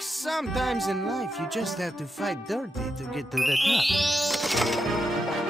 Sometimes in life, you just have to fight dirty to get to the top.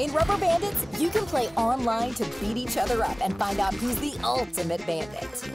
In Rubber Bandits, you can play online to beat each other up and find out who's the ultimate bandit.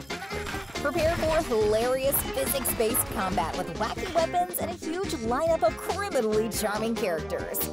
Prepare for hilarious physics-based combat with wacky weapons and a huge lineup of criminally charming characters.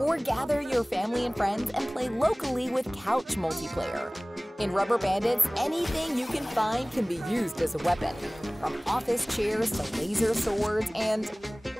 Or gather your family and friends and play locally with couch multiplayer. In Rubber Bandits, anything you can find can be used as a weapon, from office chairs to laser swords and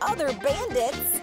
other bandits.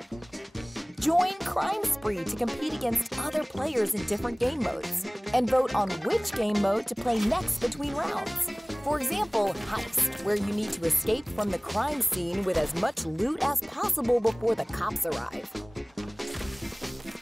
Join Crime Spree to compete against other players in different game modes, and vote on which game mode to play next between rounds. For example, Heist, where you need to escape from the crime scene with as much loot as possible before the cops arrive.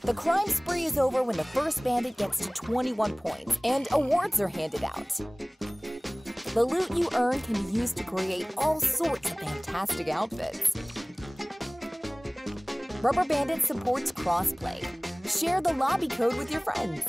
The crime spree is over when the first bandit gets to 21 points, and awards are handed out. The loot you earn can be used to create all sorts of fantastic outfits. Rubber Bandit supports crossplay. Share the lobby code with your friends.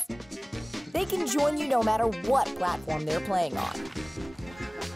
They can join you no matter what platform they're playing on.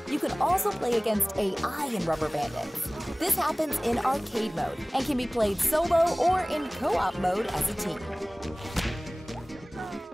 You can also play against AI in Rubber Bandits. This happens in arcade mode and can be played solo or in co-op mode as a team.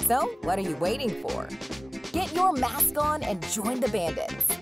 So, what are you waiting for? Get your mask on and join the bandits.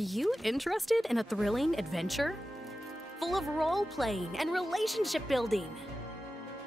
You interested in a thrilling adventure? Full of role playing and relationship building?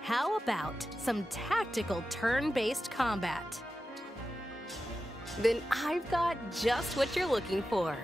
How about some tactical turn based combat? Then I've got just what you're looking for.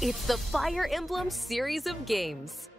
It's the Fire Emblem series of games.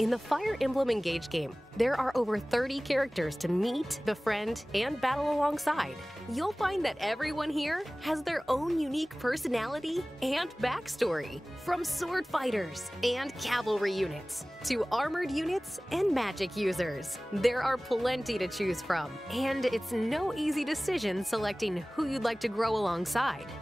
In the Fire Emblem Engage game, there are over 30 characters to meet, befriend, and battle alongside. You'll find that everyone here has their own unique personality and backstory. From sword fighters and cavalry units to armored units and magic users. There are plenty to choose from, and it's no easy decision selecting who you'd like to grow alongside.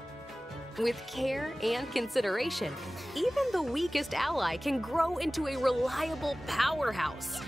With care and consideration, even the weakest ally can grow into a reliable powerhouse.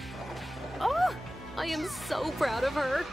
Oh, I am so proud of her.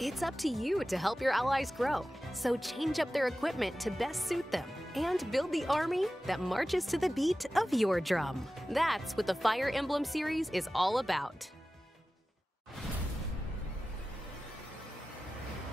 It's up to you to help your allies grow, so change up their equipment to best suit them and build the army that marches to the beat of your drum. That's what the Fire Emblem series is all about.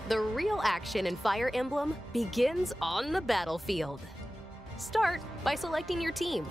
The real action in Fire Emblem begins on the battlefield. Start by selecting your team.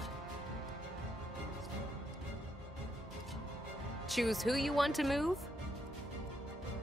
Choose who you want to move.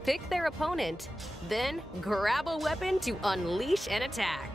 Pick their opponent, then grab a weapon to unleash an attack.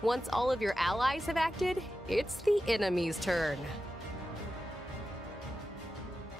Once all of your allies have acted, it's the enemy's turn.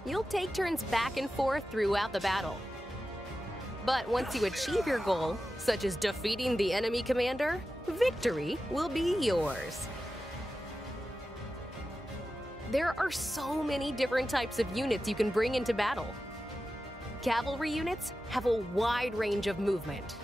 You'll take turns back and forth throughout the battle. But once you achieve your goal, such as defeating the enemy commander, victory will be yours. There are so many different types of units you can bring into battle. Cavalry units have a wide range of movement.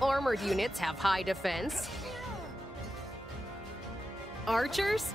Armored units have high defense. Archers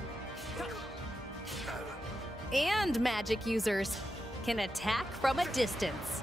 and magic users can attack from a distance.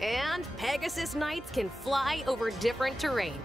And Pegasus Knights can fly over different terrain.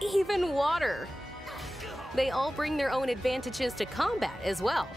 Even water. They all bring their own advantages to combat as well.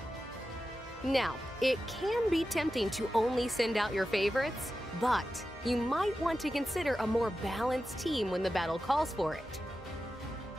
Now, it can be tempting to only send out your favorites, but you might want to consider a more balanced team when the battle calls for it.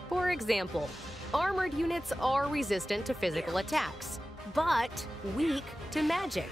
For example, armored units are resistant to physical attacks, but weak to magic.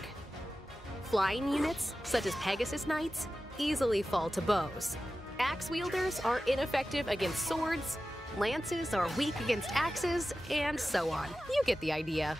Flying units, such as Pegasus Knights, easily fall to bows. Axe wielders are ineffective against swords, lances are weak against axes, and so on. You get the idea.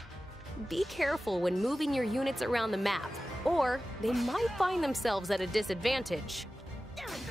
Be careful when moving your units around the map, or they might find themselves at a disadvantage.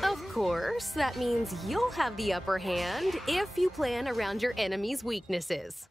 Of course, that means you'll have the upper hand if you plan around your enemy's weaknesses.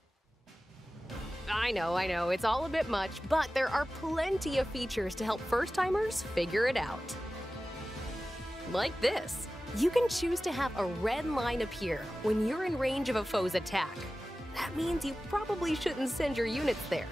I know, I know, it's all a bit much, but there are plenty of features to help first-timers figure it out. Like this. You can choose to have a red line appear when you're in range of a foe's attack. That means you probably shouldn't send your units there.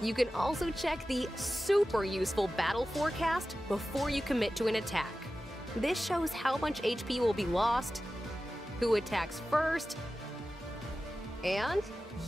You can also check the super useful battle forecast before you commit to an attack. This shows how much HP will be lost, who attacks first, and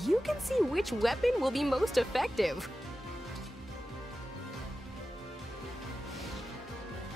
you can see which weapon will be most effective.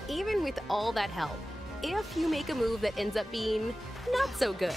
Even with all that help, if you make a move that ends up being not so good,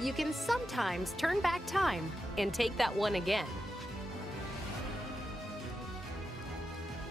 you can sometimes turn back time and take that one again.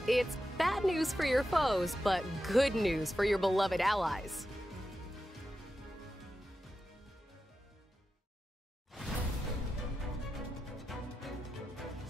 It's bad news for your foes, but good news for your beloved allies.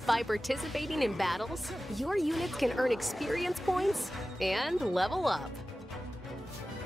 By participating in battles, your units can earn experience points and level up.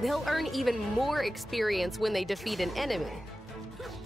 They'll earn even more experience when they defeat an enemy.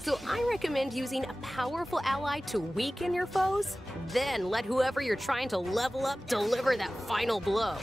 So I recommend using a powerful ally to weaken your foes, then let whoever you're trying to level up deliver that final blow.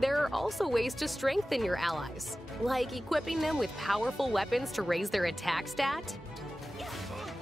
There are also ways to strengthen your allies, like equipping them with powerful weapons to raise their attack stat,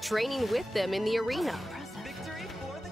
training with them in the arena, the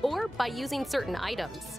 or by using certain items.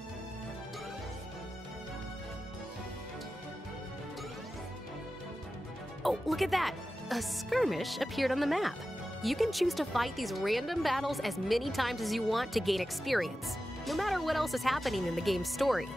Look at that! A skirmish appeared on the map. You can choose to fight these random battles as many times as you want to gain experience, no matter what else is happening in the game's story.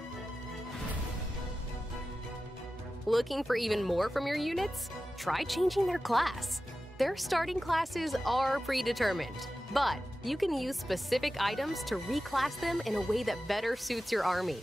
Looking for even more from your units? Try changing their class. Their starting classes are predetermined, but you can use specific items to reclass them in a way that better suits your army.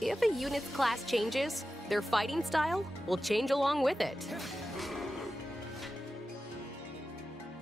If a unit's class changes, their fighting style will change along with it.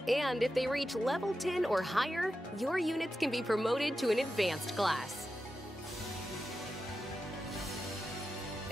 And if they reach level 10 or higher, your units can be promoted to an advanced class.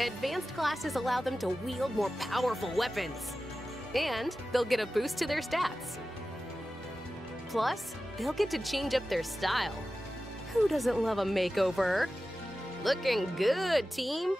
Advanced classes allow them to wield more powerful weapons. And they'll get a boost to their stats. Plus, they'll get to change up their style. Who doesn't love a makeover? Looking good, team!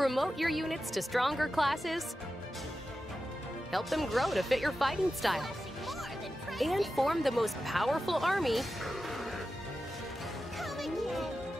Promote your units to stronger classes. Help them grow to fit your fighting style. And form the most powerful army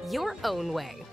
your own way.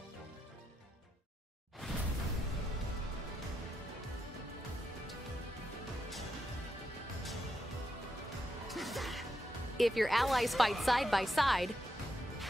If your allies fight side by side,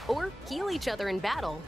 or heal each other in battle,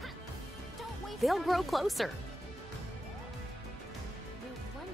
they'll grow closer.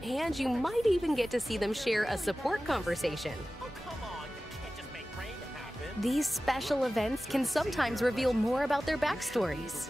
And you might even get to see them share a support conversation. Oh, come on. You can't just make rain happen. These special events can sometimes reveal more about their backstories.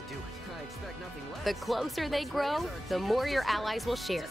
The closer they grow, the more your allies will share.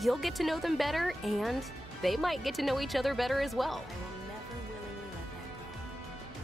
You'll get to know them better, and they might get to know each other better as well.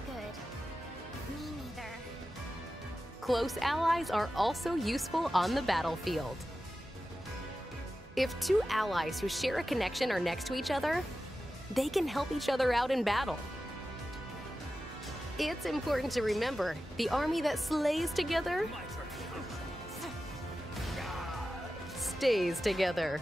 Good. Me neither. Close allies are also useful on the battlefield. If two allies who share a connection are next to each other, they can help each other out in battle. It's important to remember the army that slays together stays together.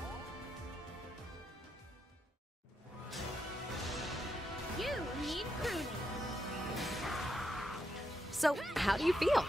You need pruning. So, how do you feel?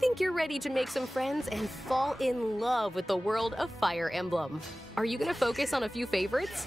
I think you're ready to make some friends and fall in love with the world of Fire Emblem. Are you gonna focus on a few favorites?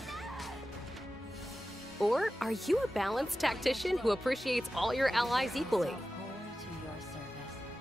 Or are you a balanced tactician who appreciates all your allies equally?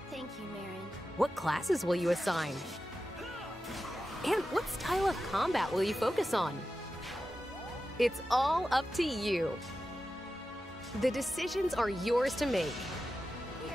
Thank you, Marin. What classes will you assign? And what style of combat will you focus on? It's all up to you. The decisions are yours to make.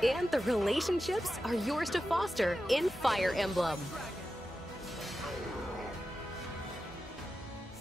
And the relationships are yours to foster in Fire Emblem.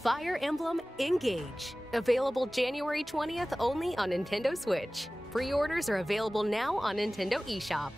Fire Emblem Engage. Available January 20th only on Nintendo Switch. Pre orders are available now on Nintendo eShop.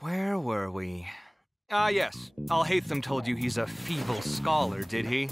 Where were we? Ah, yes. Alhaitham told you he's a feeble scholar, did he?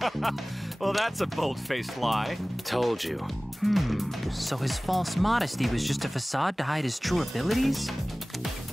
well, that's a bold-faced lie. Told you. Hmm, so his false modesty was just a facade to hide his true abilities?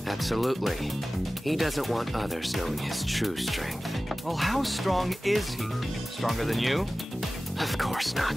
Absolutely. He doesn't want others knowing his true strength. Well, how strong is he? Stronger than you? Of course not.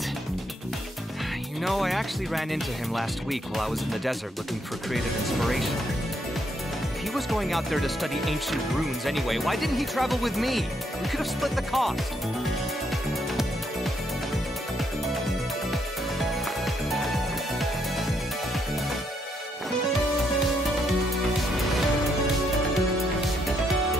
You know, I actually ran into him last week while I was in the desert looking for creative inspiration. If he was going out there to study ancient runes anyway, why didn't he travel with me? We could have split the cost.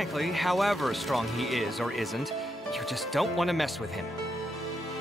Frankly, however strong he is or isn't, you just don't want to mess with him.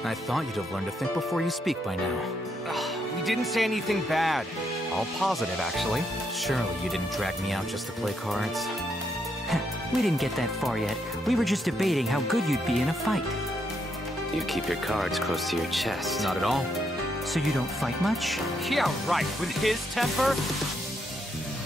I thought you'd have learned to think before you speak by now. We didn't say anything bad. All positive, actually. Surely you didn't drag me out just to play cards. we didn't get that far yet. We were just debating how good you'd be in a fight. You keep your cards close to your chest. Not at all. So you don't fight much? Yeah, right. With his temper?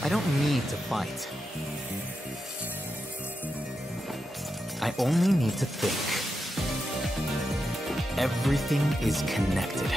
I don't need to fight. I only need to think. Everything is connected.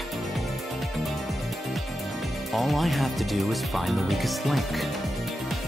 All I have to do is find the weakest link.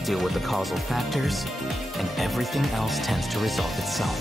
deal with the causal factors, and everything else tends to resolve itself.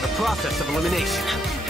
The process of elimination.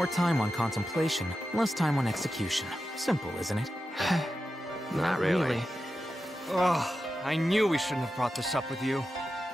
More time on contemplation, less time on execution. Simple, isn't it? Not really. Ugh, I knew we shouldn't have brought this up with you.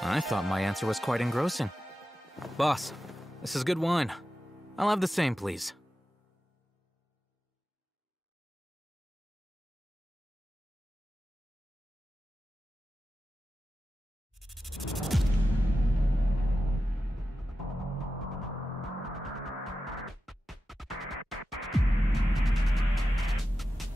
I thought my answer was quite engrossing. Boss, this is good wine. I'll have the same, please.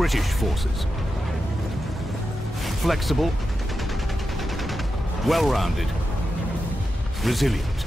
British forces. Flexible, well-rounded, resilient.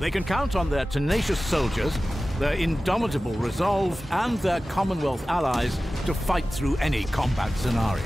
They can count on their tenacious soldiers, their indomitable resolve, and their Commonwealth allies to fight through any combat scenario.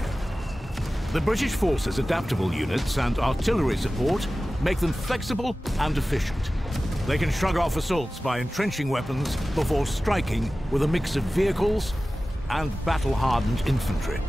The British forces' adaptable units and artillery support make them flexible and efficient. They can shrug off assaults by entrenching weapons before striking with a mix of vehicles and battle-hardened infantry.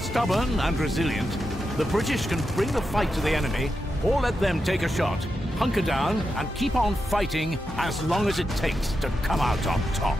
Stubborn and resilient, the British can bring the fight to the enemy or let them take a shot, hunker down and keep on fighting as long as it takes to come out on top.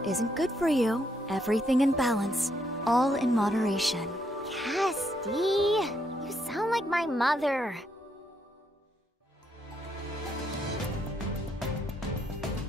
Carnivorous diet isn't good for you. Everything in balance, all in moderation. Castti, you sound like my mother.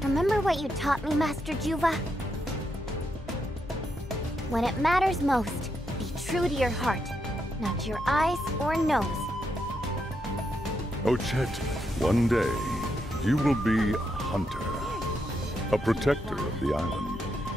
Remember what you taught me, Master Juvah? When it matters most, be true to your heart, not to your eyes or nose. Oh, Ochette, one day you will be a hunter, a protector of the island,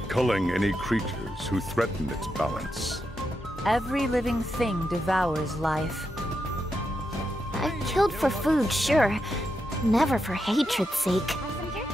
culling any creatures who threaten its balance. Every living thing devours life. I've killed for food, sure. Never for hatred's sake.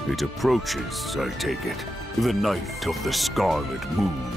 It approaches, I take it, the night of the Scarlet Moon.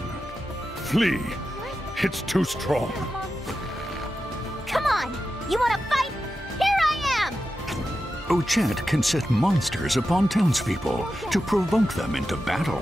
Flee! It's too strong. Come on! You wanna fight? Here I am! Ochette can set monsters upon townspeople to provoke them into battle.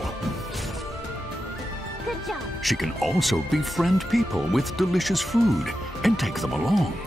She can also befriend people with delicious food and take them along.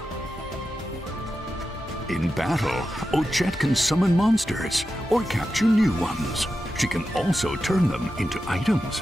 In battle, Ochette can summon monsters or capture new ones. She can also turn them into items.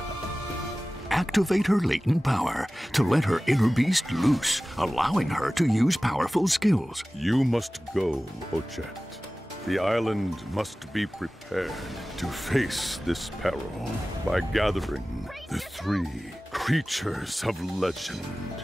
Activate her latent power to let her inner beast loose, allowing her to use powerful skills. You must go, Ochette. The island must be prepared to face this peril by gathering the three creatures of legend.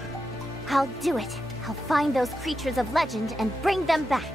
I'll do it. I'll find those creatures of legend and bring them back.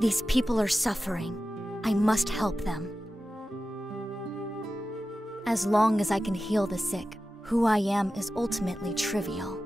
These people are suffering. I must help them. As long as I can heal the sick, who I am is ultimately trivial.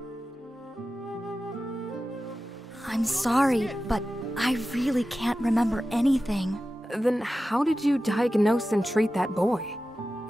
I'm sorry, but I really can't remember anything. Then how did you diagnose and treat that boy?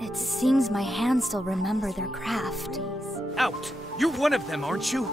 It seems my hands still remember their craft. Out! You're one of them, aren't you?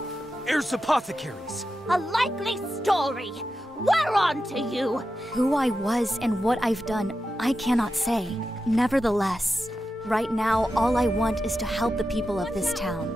Heirs apothecaries. A likely story. We're on to you. Who I was and what I've done, I cannot say. Nevertheless, right now, all I want is to help the people of this town.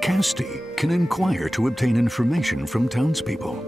Castti can inquire to obtain information from townspeople.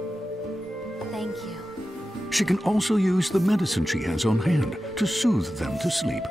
Thank you. She can also use the medicine she has on hand to soothe them to sleep.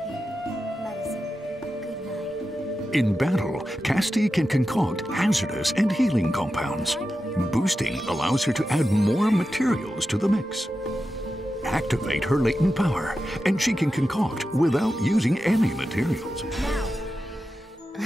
In battle, Castti can concoct hazardous and healing compounds. Boosting allows her to add more materials to the mix. Activate her latent power, and she can concoct without using any materials.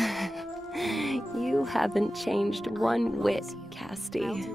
you haven't changed one whit, Castti.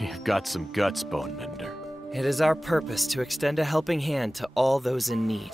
You've got some guts, Bone Mender. It is our purpose to extend a helping hand to all those in need.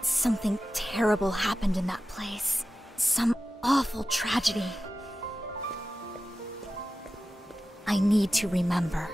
Something terrible happened in that place. Some awful tragedy. I need to remember.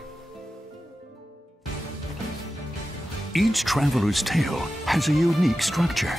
Each traveler's tale has a unique structure.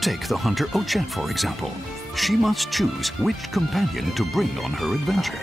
Take the hunter Ochette, for example. She must choose which companion to bring on her adventure.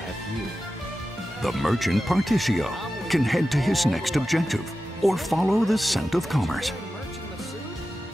The merchant Partitio can head to his next objective or follow the scent of commerce.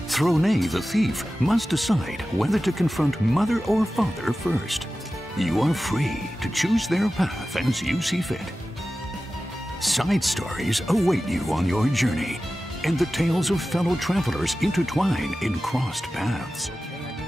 Throné the thief must decide whether to confront mother or father first. You are free to choose their path as you see fit. Side stories await you on your journey, and the tales of fellow travelers intertwine in crossed paths.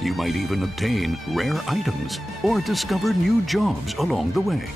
You might even obtain rare items or discover new jobs along the way.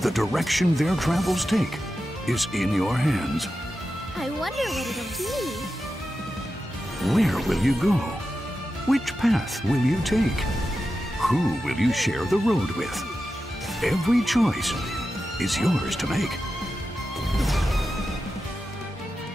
The direction their travels take is in your hands. I wonder what it'll be. Where will you go? Which path will you take? Who will you share the road with? Every choice is yours to make.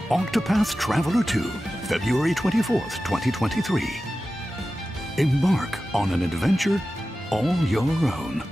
Octopath Traveler 2, February 24th, 2023. Embark on an adventure all your own.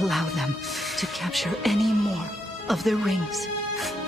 Allow them to capture any more of the rings.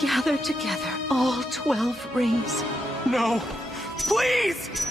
Gather together all twelve rings. No! Please!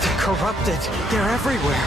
They're corrupted. They're everywhere.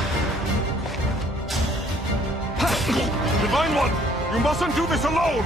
Divine One! You mustn't do this alone!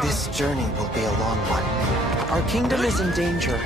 This journey will be a long one. Our kingdom is in danger.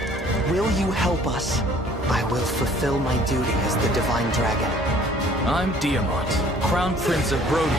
Will you help us? I will fulfill my duty as the Divine Dragon. I'm Diamant, Crown Prince of Brodia.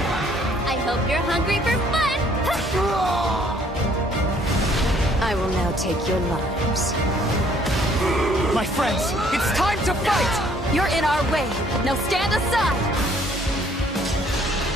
I hope you're hungry for fun. I will now take your lives. My friends, it's time to fight! You're in our way. Now stand aside!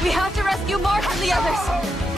We have to rescue Marth and the others!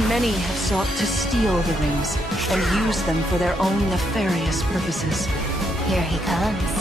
Many have sought to steal the rings and use them for their own nefarious purposes. Here he comes.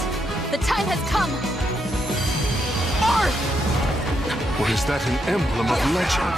The time has come! Marth! Or is that an emblem of legend?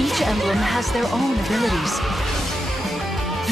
Each emblem has their own abilities.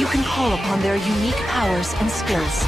You can call upon their unique powers and skills.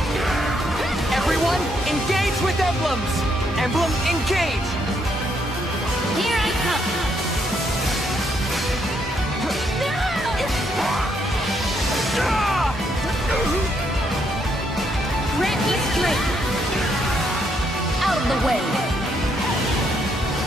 Everyone, engage with emblems! Emblem, engage! Here I come! Grant me strength! Out of the way!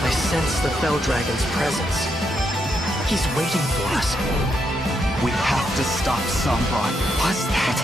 I sense the Fell Dragon's presence. He's waiting for us. We have to stop Sombron. Was that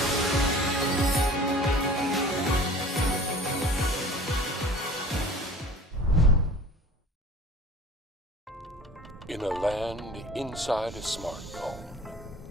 me? inside a smartphone,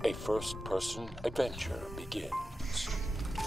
a first-person adventure begins.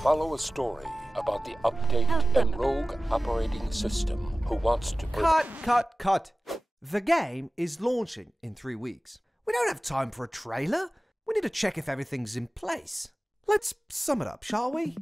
Follow a story about the update oh, and rogue operating system who wants to. Cut, cut, cut. The game is launching in three weeks. We don't have time for a trailer. We need to check if everything's in place. Let's sum it up, shall we?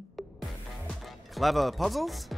Clever puzzles?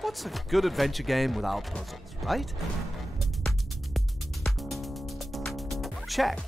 What's a good adventure game without puzzles, right? Check.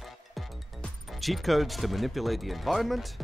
Cheat codes to manipulate the environment?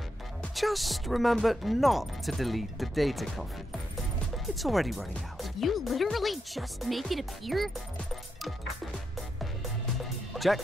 Just remember not to delete the data copy. It's already running out. You literally just make it appear? Check.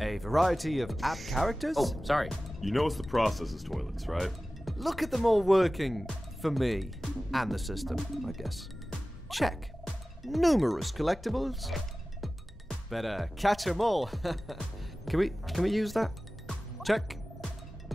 A variety of app characters? Oh, sorry. You know it's the processor's toilets, right? Look at them all working for me and the system, I guess. Check. Numerous collectibles. Better catch 'em all. can we can we use that? Check.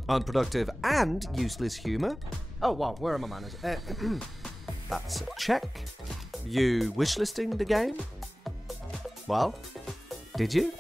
Unproductive and useless humor. Oh wow, where are my manners? Uh, that's a check. You wishlisting the game? Well, did you?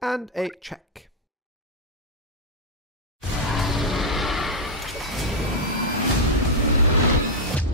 And a check.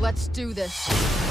Let's do this.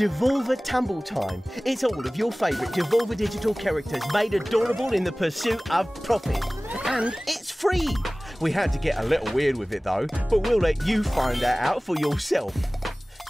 Devolver Tumble Time. It's all of your favourite Devolver Digital characters made adorable in the pursuit of profit. And it's free! We had to get a little weird with it though, but we'll let you find that out for yourself.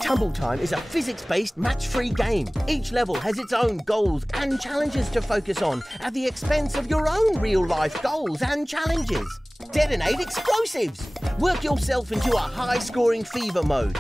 Tumble Time is a physics based match three game. Each level has its own goals and challenges to focus on at the expense of your own real life goals and challenges. Detonate explosives! Work yourself into a high scoring fever mode.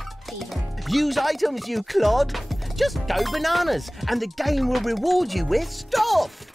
Use items, you clod! Just go bananas, and the game will reward you with stuff!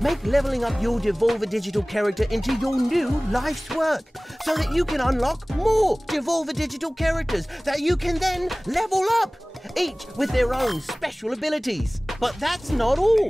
Make leveling up your Devolver Digital character into your new life's work, so that you can unlock more Devolver Digital characters that you can then level up, each with their own special abilities. But that's not all.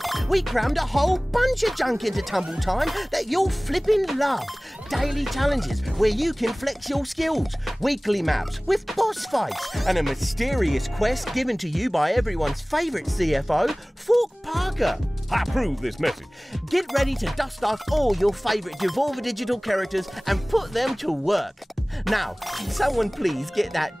We crammed a whole bunch of junk into Tumble Time that you'll flipping love. Daily challenges where you can flex your skills, weekly maps with boss fights, and a mysterious quest given to you by everyone's favourite CFO, Fork Parker. I approve this message. Get ready to dust off all your favourite Devolver Digital characters and put them to work. Now, someone please get that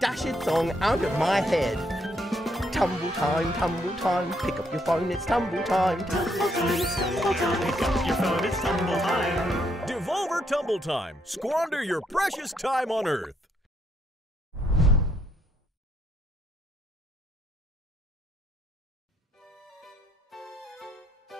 Dashed song out of my head. Tumble time, tumble time, pick up your phone, it's tumble time. Tumble time, it's tumble time. Pick up your phone, it's tumble time. Devolver Tumble Time. Squander your precious time on Earth.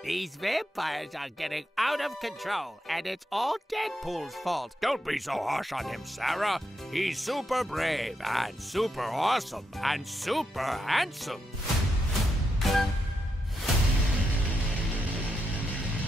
These vampires are getting out of control, and it's all Deadpool's fault. Don't be so harsh on him, Sarah. He's super brave and super awesome and super handsome.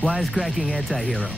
Wisecracking anti-hero.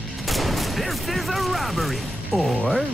This is a robbery. Or,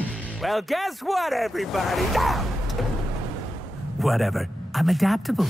Well, guess what, everybody? whatever. I'm adaptable.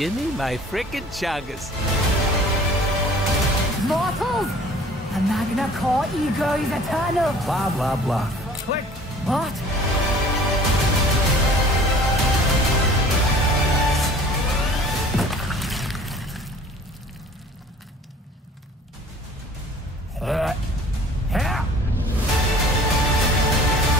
Jimmy, my frickin' chungus. Mortals! A Magna Core ego is eternal! Blah, blah, blah. Click. What?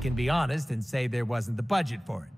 Can be honest and say there wasn't the budget for it.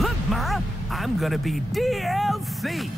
Look, Ma, I'm gonna be DLC.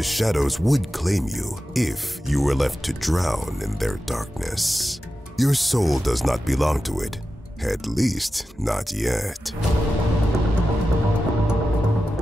The shadows would claim you if you were left to drown in their darkness. Your soul does not belong to it, at least not yet.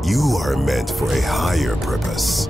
You are meant for a higher purpose.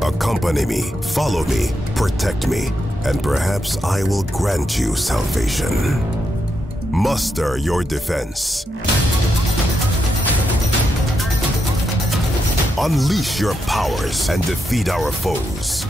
Accompany me, follow me, protect me, and perhaps I will grant you salvation. Muster your defense. Unleash your powers and defeat our foes.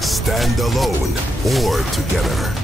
Stand alone or together.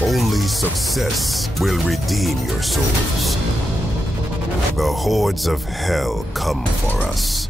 Only success will redeem your souls. The hordes of hell come for us.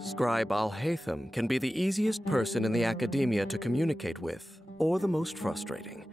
Scribe Alhaitham can be the easiest person in the Akademiya to communicate with, or the most frustrating.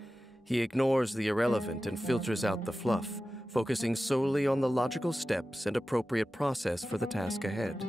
He ignores the irrelevant and filters out the fluff, focusing solely on the logical steps and appropriate process for the task ahead.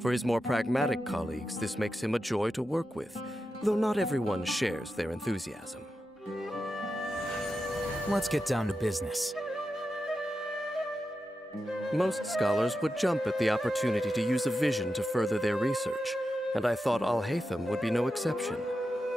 For his more pragmatic colleagues, this makes him a joy to work with, though not everyone shares their enthusiasm. Let's get down to business. Most scholars would jump at the opportunity to use a vision to further their research, and I thought Alhaitham would be no exception.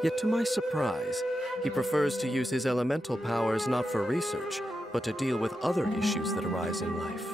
Yet to my surprise, he prefers to use his elemental powers not for research, but to deal with other issues that arise in life.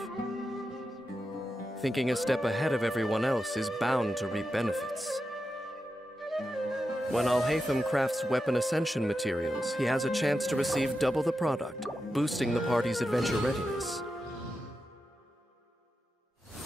Thinking a step ahead of everyone else is bound to reap benefits. When Alhaitham crafts weapon ascension materials, he has a chance to receive double the product, boosting the party's adventure readiness.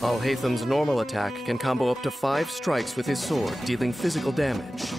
Alhaitham's normal attack can combo up to five strikes with his sword, dealing physical damage.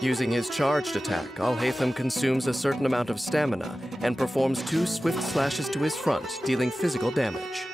Using his charged attack, Alhaitham consumes a certain amount of stamina and performs two swift slashes to his front, dealing physical damage.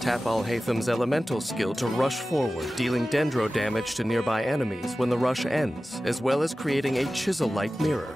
Tap Alhaitham's elemental skill to rush forward, dealing dendro damage to nearby enemies when the rush ends, as well as creating a chisel-light mirror.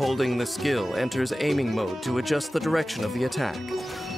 Holding the skill enters aiming mode to adjust the direction of the attack.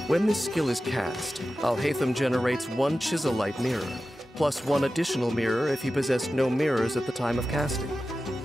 When this skill is cast, Alhaitham generates one chisel-light mirror, plus one additional mirror if he possessed no mirrors at the time of casting.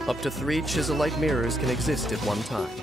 Up to three chisel-light mirrors can exist at one time.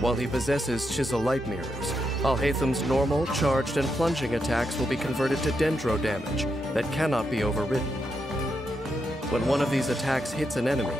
While he possesses chisel-light mirrors, Alhaitham's normal, charged, and plunging attacks will be converted to dendro damage that cannot be overridden. When one of these attacks hits an enemy,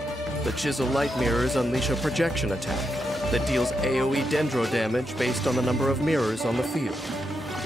the Chisel Light Mirrors unleash a projection attack that deals AoE dendro damage based on the number of mirrors on the field.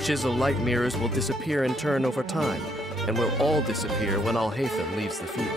Chisel Light Mirrors will disappear in turn over time, and will all disappear when Alhaitham leaves the field.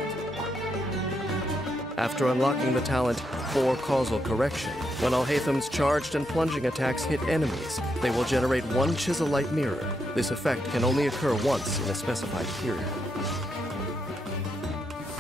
After unlocking the talent Four-Causal Correction, when Alhaitham's charged and plunging attacks hit enemies, they will generate one Chisel Light Mirror. This effect can only occur once in a specified period.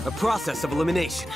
A process of elimination.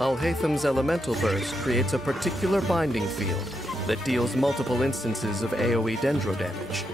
Alhaitham's Elemental Burst creates a particular binding field that deals multiple instances of AoE dendro damage.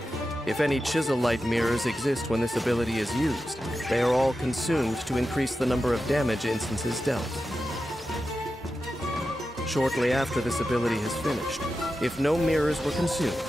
If any Chisel Light mirrors exist when this ability is used, they are all consumed to increase the number of damage instances dealt. Shortly after this ability has finished, if no mirrors were consumed,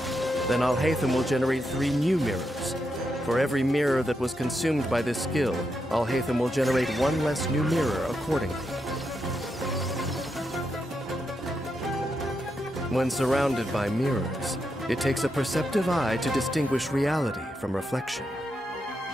then Alhaitham will generate three new mirrors. For every mirror that was consumed by this skill, Alhaitham will generate one less new mirror accordingly. When surrounded by mirrors, it takes a perceptive eye to distinguish reality from reflection.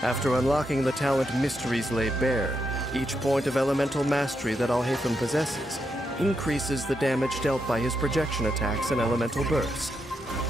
After unlocking the talent Mysteries Laid Bare, each point of elemental mastery that Alhaitham possesses increases the damage dealt by his projection attacks and elemental bursts.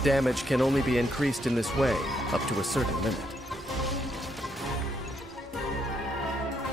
Damage can only be increased in this way up to a certain limit.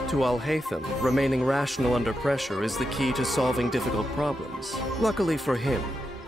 To Alhaitham, remaining rational under pressure is the key to solving difficult problems. Luckily for him,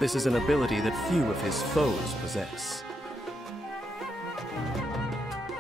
this is an ability that few of his foes possess.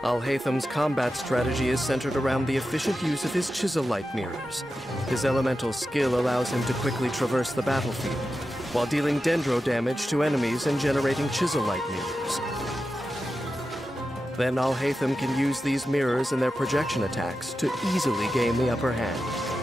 Alhaitham's combat strategy is centered around the efficient use of his Chisel Light mirrors. His elemental skill allows him to quickly traverse the battlefield, while dealing dendro damage to enemies and generating Chisel Light mirrors. Then Alhaitham can use these mirrors and their projection attacks to easily gain the upper hand.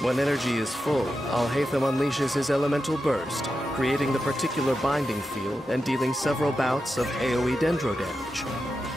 When energy is full, Alhaitham unleashes his elemental burst, creating the particular binding field and dealing several bouts of AoE dendro damage.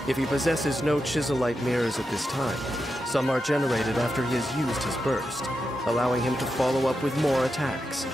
If he possesses no chisel-light mirrors at this time, some are generated after he has used his burst, allowing him to follow up with more attacks.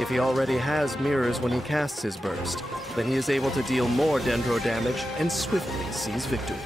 If he already has mirrors when he casts his burst, then he is able to deal more dendro damage and swiftly seize victory.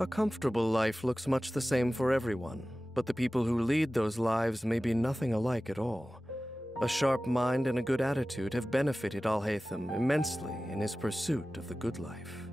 A comfortable life looks much the same for everyone, but the people who lead those lives may be nothing alike at all. A sharp mind and a good attitude have benefited Alhaitham immensely in his pursuit of the good life.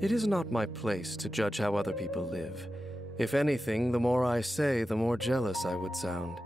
It is not my place to judge how other people live. If anything, the more I say, the more jealous I would sound.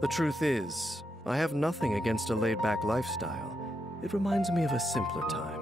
The truth is, I have nothing against a laid back lifestyle. It reminds me of a simpler time.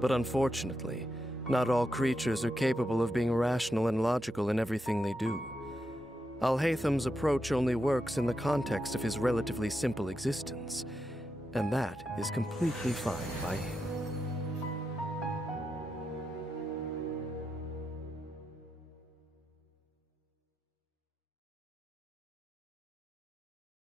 But unfortunately, not all creatures are capable of being rational and logical in everything they do. Alhaitham's approach only works in the context of his relatively simple existence, and that is completely fine by him.